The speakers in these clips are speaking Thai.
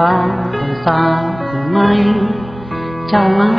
ตั้าวเป็นสาคือไม่เจ้ามา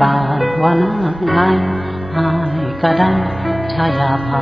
ป่าว่านาไงอายก็ได้ชายาพา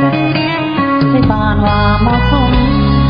แดงให้บานว่ามาสม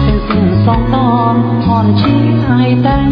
เป็นสิ่งสองตอนอ่อนชี้ให้แต่ง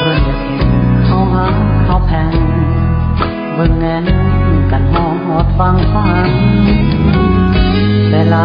เรื่องอยากเห็นเขาหาเขาแพงเบิ่งแงนกันหอดฟังฟังแต่ลา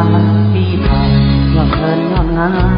ปีผ่านย้อนเพลินย้อนงาน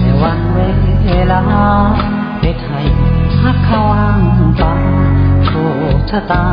แต่วันเว ลาเปไทยฮักเขาวางปาโชคชะตา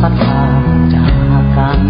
พัดพาจากกัน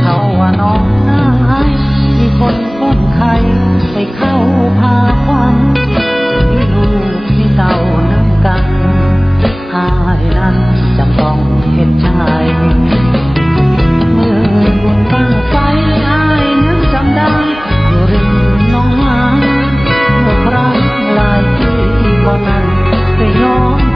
เขาว่าน้อง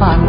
ฝัน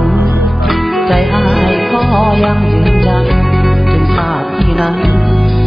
ใจอายก็ยังยืนยันถึงชาติที่นั้น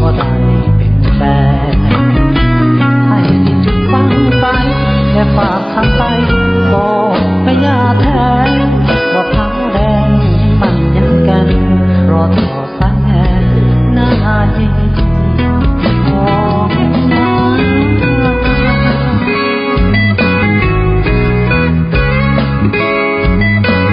ก็ได้เป็นแฟน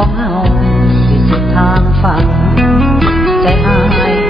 ของเฮาที่สุดทางฝันใจหา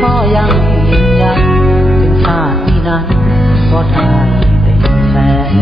พ่อยังเห็นยันถึงชาตินี้นั้นก็ทได้เป็นแฟน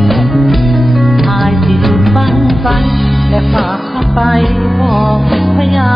หายที่หลุดบังฝันและฝากเข้าไปบอกพยา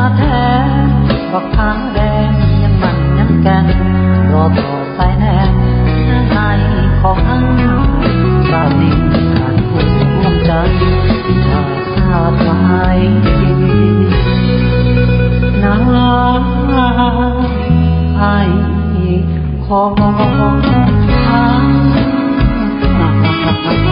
Oh.